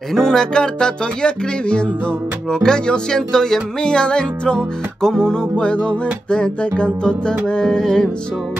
En una carta estoy escribiendo lo que yo siento y en mí adentro. Como no puedo verte, te canto este verso.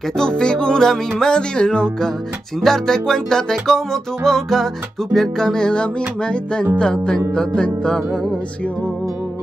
Que tu figura a mí me disloca, sin darte cuenta te como tu boca, tu piel canela a me tenta, tenta, tentación.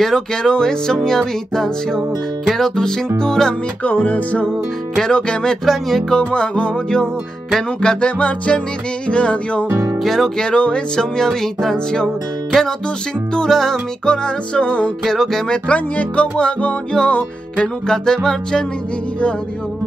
Quiero, quiero eso mi habitación. Quiero tu cintura mi corazón. Quiero que me extrañes como hago yo. Que nunca te marches ni diga adiós. Quiero, quiero eso mi habitación. Quiero tu cintura mi corazón. Quiero que me extrañes como hago yo. Que nunca te marches ni diga adiós.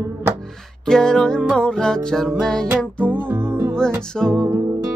Quiero emborracharme en tu beso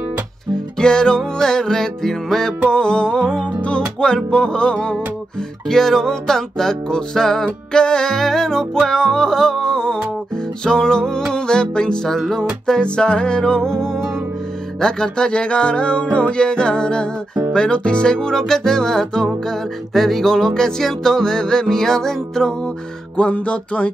Quiero derretirme por tu cuerpo. Quiero tantas cosas que no puedo. Solo de pensarlo te exagero. La carta llegará o no llegará, pero estoy seguro que te va a tocar. Te digo lo que siento desde mi adentro cuando estoy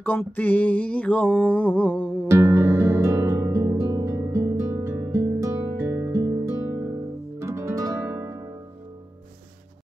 contigo.